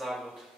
zawód